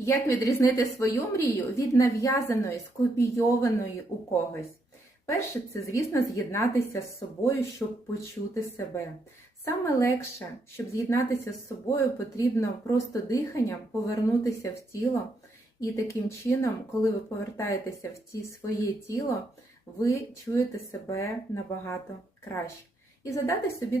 Як відрізнити свою мрію від нав'язаної, скопійованої у когось? Перше, це, звісно, з'єднатися з собою, щоб почути себе. Саме легше, щоб з'єднатися з собою, потрібно просто диханням повернутися в тіло. І таким чином, коли ви повертаєтеся в ті своє тіло, ви чуєте себе набагато краще. І задати собі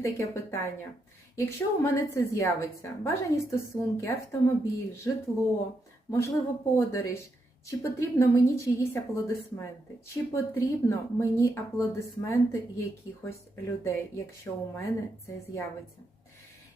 таке питання: якщо у мене це з'явиться, бажані стосунки, автомобіль, житло, можливо, подорож, чи потрібно мені чиїсь аплодисменти, чи потрібно мені аплодисменти якихось людей, якщо у мене це з'явиться?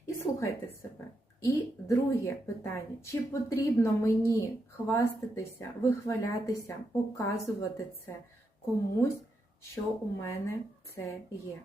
І слухайте себе. І друге питання: чи потрібно мені хвастатися, вихвалятися, показувати це комусь, що у мене це є?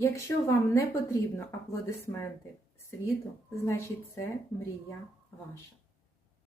Якщо вам не потрібно аплодисменти світу, значить це мрія ваша.